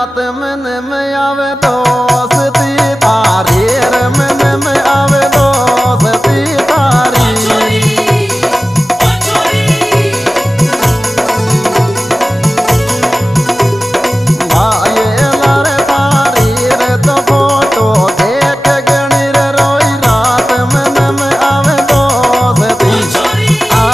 Fatıme'nin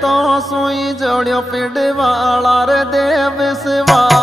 ਤੋਂ ਸੋਈ ਜੋੜਿਓ ਪਿੰਡ ਵਾਲਾ ਰੇ ਦੇਵ ਵਿਸਵਾ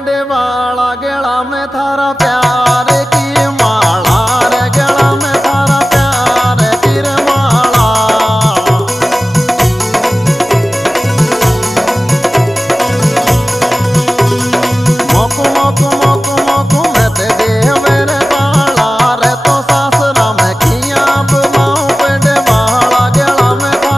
ਪਿੰਡੇ ਵਾਲਾ ਗੇਲਾ ਮੈਂ ਥਾਰਾ ਪਿਆ।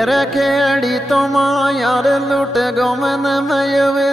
মেরে খেড়ি তোমায় আর লুটে গমন ময়বে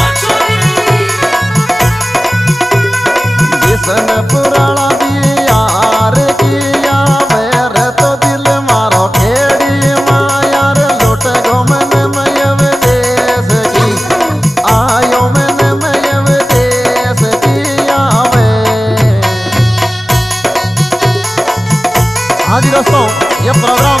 हाँ जी दोस्तों ये प्रोग्राम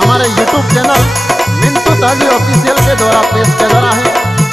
हमारे यूट्यूब चैनल मिंटू ताजी ऑफिशियल के द्वारा पेश किया जा रहा है।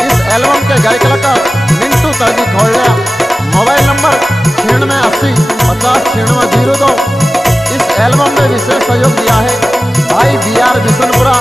इस एल्बम के गायक कलाकार मिंटू ताजी खोलया मोबाइल नंबर छियानवे अस्सी, पचास, छियानवे, ज़ीरो दो। इस एल्बम में विशेष सहयोग दिया है। भाई बी आर बिशनपुरा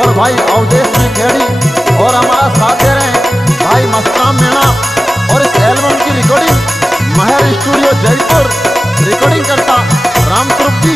और भाई अवधेश में खेड़ी और हमारा साथ दे रहे हैं भाई मस्ताम मीणा और इस एल्बम की recording Mahar studio Jaipur. Recording करता राम जी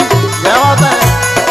है